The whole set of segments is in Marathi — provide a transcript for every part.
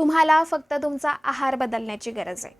तुम्हाला फक्त तुमचा आहार बदलण्याची गरज आहे.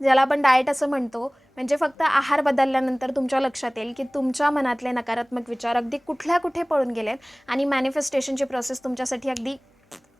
ज्याला आपण डाएट असं म्हणतो म्हणजे फक्त आहार बदलल्यानंतर तुमच्या लक्षात येईल की तुमच्या मनातले नकारात्मक विचार अगदी कुठल्या कुठे पळून गेलेत आणि मॅनिफेस्टेशनची प्रोसेस तुमच्यासाठी अगदी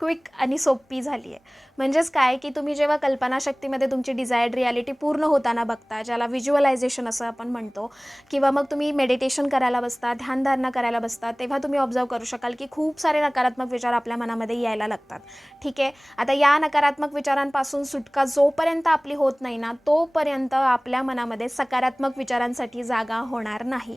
क्विक आणि सोपी झाली आहे. म्हणजेच काय की तुम्ही जेव्हा कल्पनाशक्तीमध्ये तुमची डिझायर्ड रियालिटी पूर्ण होताना बघता ज्याला व्हिज्युअलायझेशन असं आपण म्हणतो किंवा मग तुम्ही मेडिटेशन करायला बसता ध्यानधारणा करायला बसता तेव्हा तुम्ही ऑब्झर्व करू शकाल की खूप सारे नकारात्मक विचार आपल्या मनामध्ये यायला लागतात. ठीक आहे? आता या नकारात्मक विचारांपासून सुटका जोपर्यंत आपली होत नाही ना तोपर्यंत आपल्या मनामध्ये सकारात्मक विचारांसाठी जागा होणार नाही.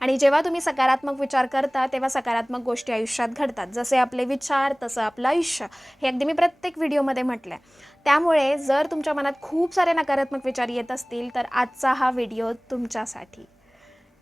आणि जेव्हा तुम्ही सकारात्मक विचार करता तेव्हा सकारात्मक गोष्टी आयुष्यात घडतात. जसे आपले विचार तसं आपलं आयुष्य. हे अगदी मी प्रत्येक व्हिडिओमध्ये म्हटलं आहे त्यामुळे जर तुमच्या मनात खूप सारे नकारात्मक विचार येत असतील तर आजचा हा व्हिडिओ तुमच्यासाठी.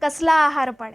कसला आहार पण.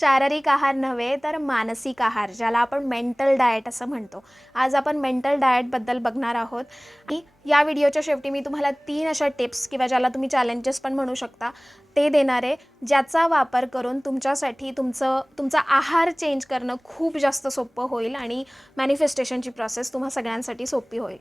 शारीरिक आहार नव्हे तर मानसिक आहार ज्याला आपण मेंटल डाएट असं म्हणतो. आज आपण मेंटल डाएटबद्दल बघणार आहोत. आणि या व्हिडिओच्या शेवटी मी तुम्हाला तीन अशा टिप्स किंवा ज्याला तुम्ही चॅलेंजेस पण म्हणू शकता. ते देणार आहे ज्याचा वापर करून तुमच्यासाठी तुमचं तुमचा आहार चेंज करणं खूप जास्त सोपं होईल आणि मॅनिफेस्टेशनची प्रोसेस तुम्हा सगळ्यांसाठी सोपी होईल.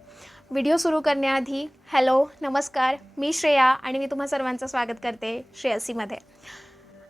व्हिडिओ सुरू करण्याआधी हॅलो नमस्कार मी श्रेया आणि मी तुम्हा सर्वांचं स्वागत करते श्रेयसीमध्ये.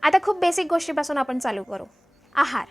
आता खूप बेसिक गोष्टीपासून आपण चालू करू. आहार.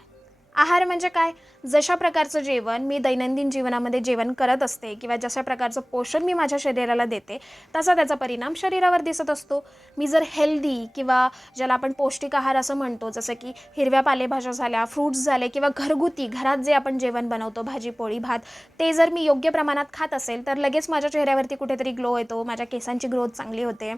आहार म्हणजे काय? जशा प्रकारचं जेवण मी दैनंदिन जीवनामध्ये जेवण करत असते किंवा जशा प्रकारचं पोषण मी माझ्या शरीराला देते तसा त्याचा परिणाम शरीरावर दिसत असतो. मी जर हेल्दी किंवा ज्याला आपण पौष्टिक आहार असं म्हणतो जसं की हिरव्या पालेभाज्या झाल्या फ्रूट्स झाले किंवा घरगुती घरात जे आपण जेवण बनवतो भाजी पोळी भात ते जर मी योग्य प्रमाणात खात असेल तर लगेच माझ्या चेहऱ्यावरती कुठेतरी ग्लो येतो माझ्या केसांची ग्रोथ चांगली होते.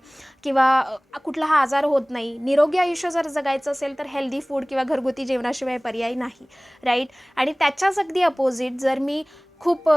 किंवा कुठला हा आजार होत नाही. निरोगी आयुष्य जर जगायचं असेल तर हेल्दी फूड किंवा घरगुती जेवणाशिवाय पर्याय नाही राईट आणि त्याच्याच अगदी अपोजिट जर मी खूप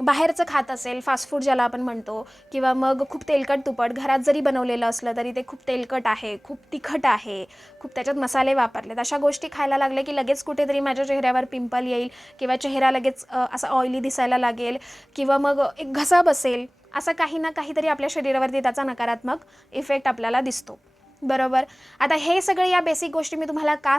बाहेरचं खात असेल फास्ट फूड ज्याला आपण म्हणतो किंवा मग खूप तेलकट तुपट घरात जरी बनवलेलं असलं तरी ते खूप तेलकट आहे खूप तिखट आहे खूप त्याच्यात मसाले वापरलेत. अशा गोष्टी खायला लागले की लगेच कुठेतरी माझ्या चेहऱ्यावर पिंपल येईल किंवा चेहरा लगेच असा ऑइली दिसायला लागेल किंवा मग एक घसा बसेल असं काही ना काहीतरी आपल्या शरीरावरती त्याचा नकारात्मक इफेक्ट आपल्याला दिसतो. बरोबर. आता हे सगळे या बेसिक गोष्टी मी तुम्हाला का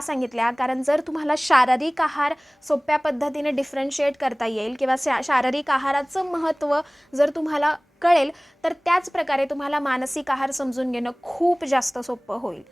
सांगितल्या? कारण जर तुम्हाला शारीरिक आहार सोप्या पद्धतीने डिफरन्शिएट करता येईल किंवा शा शारीरिक आहाराचं महत्त्व जर तुम्हाला कळेल तर त्याच प्रकारे तुम्हाला मानसिक आहार समजून घेणं खूप जास्त सोपं होईल.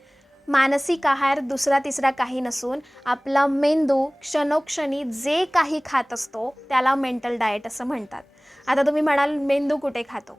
मानसिक आहार दुसरा तिसरा काही नसून आपला मेंदू क्षणोक्षणी जे काही खात असतो त्याला मेंटल डाएट असं म्हणतात. आता तुम्ही म्हणाल मेंदू कुठे खातो?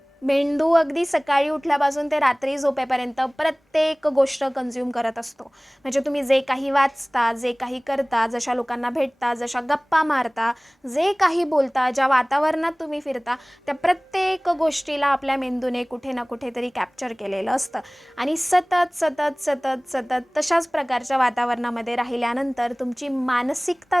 मेंदू अगदी सकाळी उठल्यापासून ते रात्री झोपेपर्यंत प्रत्येक गोष्ट कन्झ्युम करत असतो. म्हणजे तुम्ही जे काही वाचता जे काही करता जशा लोकांना भेटता जशा गप्पा मारता जे काही बोलता ज्या वातावरणात तुम्ही फिरता त्या प्रत्येक गोष्टीला आपल्या मेंदूने कुठे ना कुठेतरी कॅप्चर केलेलं असतं. आणि सतत सतत सतत सतत तशाच प्रकारच्या वातावरणामध्ये राहिल्यानंतर तुमची मानसिकता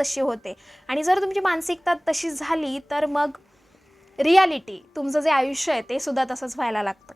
तशी होते. आणि जर तुमची मानसिकता तशी झाली तर मग रियालिटी तुमचं जे आयुष्य आहे ते सुद्धा तसंच व्हायला लागतं.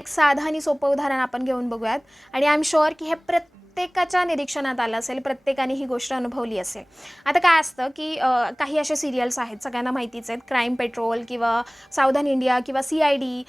एक साधं आणि सोपं उदाहरण आपण घेऊन बघूयात. आणि आय एम शुअर की हे प्रत्येकाच्या निरीक्षणात आलं असेल प्रत्येकाने ही गोष्ट अनुभवली असेल. आता काय असतं की काही असे सिरियल्स आहेत सगळ्यांना माहितीच आहेत. क्राईम पेट्रोल किंवा सावधान इंडिया किंवा सी आय डी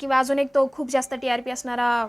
किंवा अजून एक तो खूप जास्त टी आर पी असणारा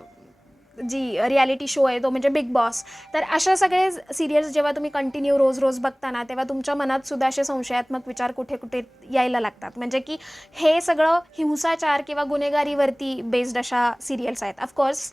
जी रियालिटी शो आहे तो म्हणजे बिग बॉस तर अशा सगळे सिरियल्स जेव्हा तुम्ही कंटिन्यू रोज रोज बघता ना तेव्हा तुमच्या मनात सुद्धा असे संशयात्मक विचार कुठे कुठे यायला लागतात. म्हणजे की हे सगळं हिंसाचार किंवा गुन्हेगारीवरती बेस्ड अशा सिरियल्स आहेत. ऑफकोर्स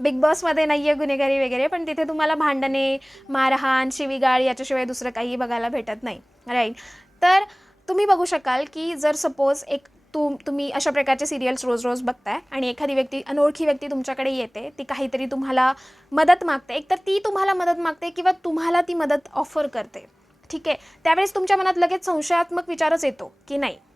बिग बॉसमध्ये नाही आहे गुन्हेगारी वगैरे पण तिथे तुम्हाला भांडणे मारहाण शिवीगाळ याच्याशिवाय दुसरं काही बघायला भेटत नाही. राईट तर तुम्ही बघू शकाल की जर सपोज एक तू तुम्ही अशा प्रकारचे सिरियल्स रोज रोज बघताय आणि एखादी व्यक्ती अनोळखी व्यक्ती तुमच्याकडे येते ती काहीतरी तुम्हाला मदत मागते. एकतर ती तुम्हाला मदत मागते किंवा तुम्हाला ती मदत ऑफर करते. ठीक आहे? त्यावेळेस तुमच्या मनात लगेच संशयात्मक विचारच येतो की नाही?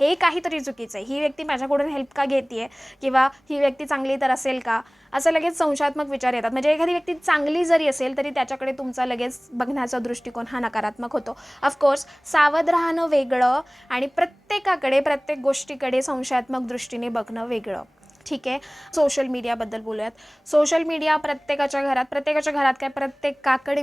हे काहीतरी चुकीचं आहे. ही व्यक्ती माझ्याकडून हेल्प का घेते किंवा ही व्यक्ती चांगली तर असेल का? असं लगेच संशयात्मक विचार येतात. म्हणजे एखादी व्यक्ती चांगली जरी असेल तरी त्याच्याकडे तुमचा लगेच बघण्याचा दृष्टिकोन हा नकारात्मक होतो. ऑफकोर्स सावध राहणं वेगळं आणि प्रत्येकाकडे प्रत्येक गोष्टीकडे संशयात्मक दृष्टीने बघणं वेगळं. ठीक आहे. सोशल मीडियाबद्दल बोलूयात. सोशल मीडिया प्रत्येकाच्या घरात प्रत्येकाच्या घरात काय? प्रत्येकाकडे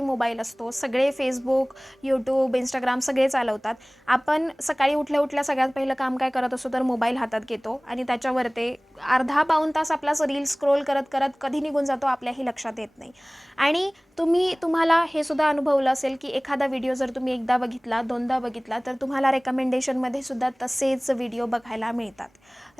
मोबाईल असतो. सगळे फेसबुक यूट्यूब इंस्टाग्राम सगळे चालवतात. आपण सकाळी उठल्या उठल्या सगळ्यात पहिलं काम काय करत असतो? तर मोबाईल हातात घेतो आणि त्याच्यावर ते अर्धा पाऊण तास आपला रील स्क्रोल करत करत कधी निघून जातो? आपल्याही लक्षात येत नाही. आणि तुम्ही तुम्हाला हे सुद्धा अनुभवलं असेल की एखादा व्हिडिओ जर तुम्ही एकदा बघितला दोनदा बघितला तर तुम्हाला रेकमेंडेशनमध्ये सुद्धा तसेच व्हिडिओ बघायला मिळतात.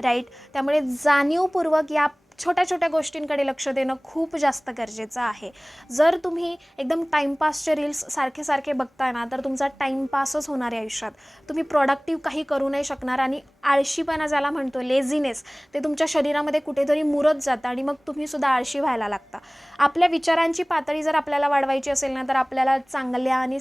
राईट त्यामुळे जाणीवपूर्वक या छोट्या छोट्या गोष्टींकडे लक्ष देणं खूप जास्त गरजेचं आहे. जर तुम्ही एकदम टाईमपासचे रील्स सारखे सारखे बघताय ना तर तुमचा टाईमपासच होणार आहे आयुष्यात. तुम्ही प्रॉडक्टिव्ह काही करू नाही शकणार आणि आळशीपणा ज्याला म्हणतो लेझिनेस ते तुमच्या शरीरामध्ये कुठेतरी मुरत जातं आणि मग तुम्ही सुद्धा आळशी व्हायला लागता. आपल्या विचारांची पातळी जर आपल्याला वाढवायची असेल ना तर आपल्याला चांगल्या आणि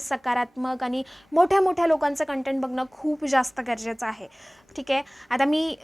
सकारात्मक आणि मोठ्या मोठ्या लोकांचं कंटेंट बघणं खूप जास्त गरजेचं आहे. ठीक आहे? आता मी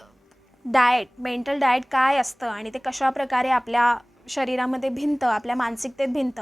डाएट मेंटल डाएट काय असतं आणि ते कशा प्रकारे आपल्या शरीरामध्ये भिंत आपल्या मानसिकतेत भिंत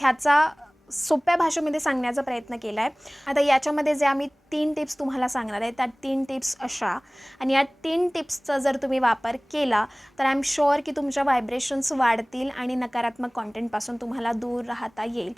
ह्याचा सोप्या भाषेमध्ये सांगण्याचा प्रयत्न केला आहे आता याच्यामध्ये जे आम्ही तीन टिप्स तुम्हाला सांगणार आहे त्या तीन टिप्स अशा. आणि या तीन टिप्सचा जर तुम्ही वापर केला तर आय एम शुअर की तुमच्या व्हायब्रेशन्स वाढतील आणि नकारात्मक कॉन्टेंटपासून तुम्हाला दूर राहता येईल.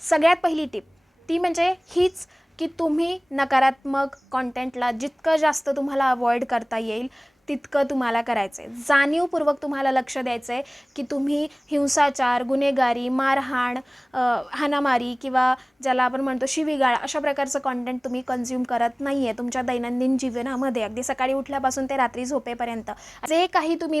सगळ्यात पहिली टिप ती म्हणजे हीच की तुम्ही नकारात्मक कॉन्टेंटला जितकं जास्त तुम्हाला अवॉइड करता येईल तितकं तुम्हाला करायचं आहे जाणीवपूर्वक तुम्हाला लक्ष द्यायचं आहे की तुम्ही हिंसाचार गुन्हेगारी मारहाण हाणामारी किंवा ज्याला आपण म्हणतो शिवीगाळ अशा प्रकारचं कॉन्टेंट तुम्ही कन्झ्युम करत नाही आहे तुमच्या दैनंदिन जीवनामध्ये. अगदी सकाळी उठल्यापासून ते रात्री झोपेपर्यंत. जे काही तुम्ही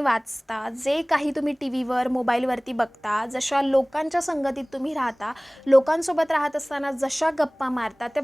वाचता जे काही तुम्ही टी व्हीवर मोबाईलवरती बघता जशा लोकांच्या संगतीत तुम्ही राहता लोकांसोबत राहत असताना जशा गप्पा मारता त्या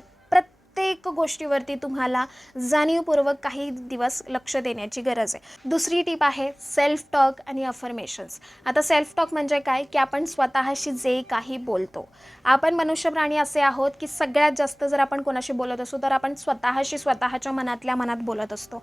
प्रत्येक गोष्टीवरती तुम्हाला जाणीवपूर्वक काही दिवस लक्ष देण्याची गरज आहे. दुसरी टीप आहे सेल्फ टॉक आणि अफर्मेशन्स आता सेल्फ टॉक म्हणजे काय? की आपण स्वतःशी जे काही बोलतो. आपण मनुष्य प्राणी असे आहोत की सगळ्यात जास्त जर आपण कोणाशी बोलत असू तर आपण स्वतःशी स्वतःच्या मनातल्या मनात बोलत असतो.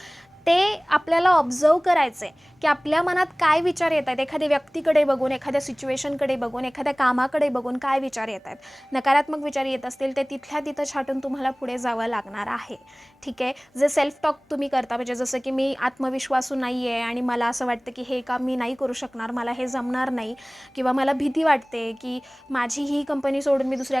ते आपल्याला ऑब्झर्व करायचं आहे की आपल्या मनात काय विचार येत आहेत. एखाद्या व्यक्तीकडे बघून एखाद्या सिच्युएशनकडे बघून एखाद्या कामाकडे बघून काय विचार येत आहेत. नकारात्मक विचार येत असतील ते तिथल्या तिथं छाटून तुम्हाला पुढे जावं लागणार आहे. ठीक आहे? जे सेल्फ टॉक तुम्ही करता म्हणजे जसं की मी आत्मविश्वासू नाही आहे आणि मला असं वाटतं की हे काम मी नाही करू शकणार मला हे जमणार नाही किंवा मला भीती वाटते की माझी ही कंपनी सोडून मी दुसऱ्या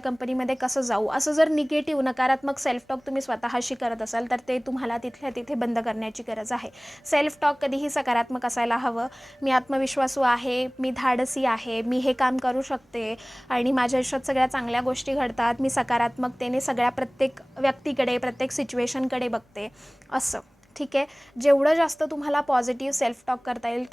कंपनीमध्ये कसं जाऊ? असं जर निगेटिव्ह नकारात्मक सेल्फ टॉक तुम्ही स्वतःशी करत असाल तर ते तुम्हाला तिथल्या तिथे बंद करण्याची गरज आहे. सेल्फ टॉक कधीही सकारात्मक असायला हवं. मी आत्मविश्वासू आहे मी धाडसी आहे मी हे काम करू शकते आणि माझ्या आयुष्यात सगळ्या चांगल्या गोष्टी घडतात. मी सकारात्मकतेने सगळ्या प्रत्येक व्यक्तीकडे प्रत्येक सिच्युएशनकडे बघते. असं. ठीक आहे? जेवढं जास्त तुम्हाला पॉझिटिव्ह सेल्फ टॉक करता येईल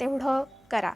तेवढं करा.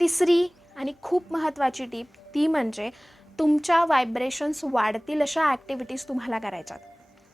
तिसरी आणि खूप महत्त्वाची टीप ती म्हणजे तुमच्या व्हायब्रेशन्स वाढतील अशा ॲक्टिव्हिटीज तुम्हाला करायच्यात.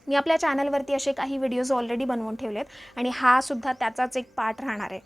मी आपल्या चॅनलवरती असे काही व्हिडिओज ऑलरेडी बनवून ठेवलेत आणि हा सुद्धा त्याचाच एक पार्ट राहणार आहे.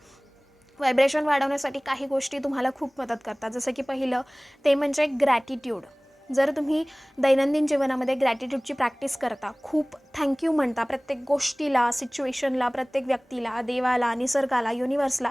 व्हायब्रेशन वाढवण्यासाठी काही गोष्टी तुम्हाला खूप मदत करतात. जसं की पहिलं ते म्हणजे ग्रॅटिट्यूड जर तुम्ही दैनंदिन जीवनामध्ये ग्रॅटिट्यूडची प्रॅक्टिस करता खूप थँक्यू म्हणता प्रत्येक गोष्टीला सिच्युएशनला प्रत्येक व्यक्तीला देवाला निसर्गाला युनिवर्सला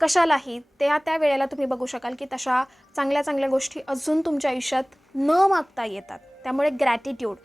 कशालाही त्या त्या वेळेला तुम्ही बघू शकाल की तशा चांगल्या चांगल्या गोष्टी अजून तुमच्या आयुष्यात न मागता येतात. त्यामुळे ग्रॅटिट्यूड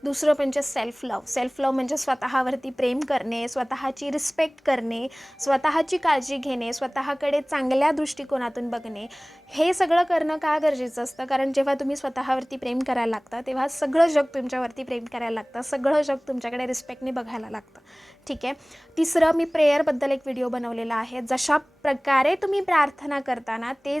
दुसरं म्हणजे सेल्फ लव सेल्फ लव म्हणजे स्वतःवरती प्रेम करणे स्वतःची रिस्पेक्ट करणे स्वतःची काळजी घेणे स्वतःकडे चांगल्या दृष्टिकोनातून बघणे. हे सगळं करणं का गरजेचं असतं? कारण जेव्हा तुम्ही स्वतःवरती प्रेम करायला लागता तेव्हा सगळं जग तुमच्यावरती प्रेम करायला लागतं. सगळं जग तुमच्याकडे रिस्पेक्टने बघायला लागतं. ठीक आहे? तिसरं मी प्रेयरबद्दल एक व्हिडिओ बनवलेला आहे. जशा प्रकारे तुम्ही प्रार्थना करताना ते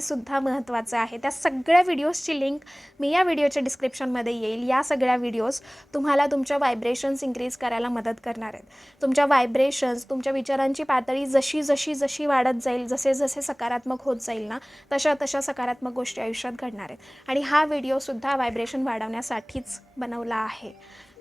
सुद्धा महत्त्वाचं आहे. त्या सगळ्या व्हिडिओजची लिंक मी या व्हिडिओच्या डिस्क्रिप्शनमध्ये येईल. या सगळ्या व्हिडिओज तुम्हाला तुमच्या व्हायब्रेशन्स इन्क्रीज करायला मदत करणार आहेत. तुमच्या व्हायब्रेशन्स तुमच्या विचारांची पातळी जशी जशी जशी वाढत जाईल जसे जसे सकारात्मक होत जाईल ना तशा तशा सकारात्मक गोष्टी आयुष्यात घडणार आहेत. आणि हा व्हिडिओसुद्धा व्हायब्रेशन वाढवण्यासाठीच बनवला आहे.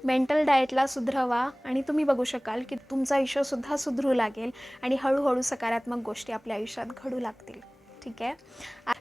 मेंटल डाएटला सुधरवा आणि तुम्ही बघू शकाल की तुमचं आयुष्यसुद्धा सुधरू लागेल आणि हळूहळू सकारात्मक गोष्टी आपल्या आयुष्यात घडू लागतील. ठीक आहे?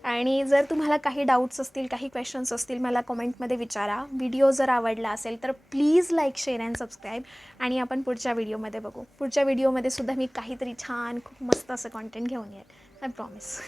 आणि जर तुम्हाला काही डाऊट्स असतील काही क्वेश्चन्स असतील मला कमेंटमध्ये विचारा. व्हिडिओ जर आवडला असेल तर please like share and subscribe आणि आपण पुढच्या व्हिडिओमध्ये बघू. पुढच्या व्हिडिओमध्ये सुद्धा मी काहीतरी छान खूप मस्त असं कॉन्टेंट घेऊन येईल. I promise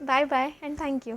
bye bye and thank you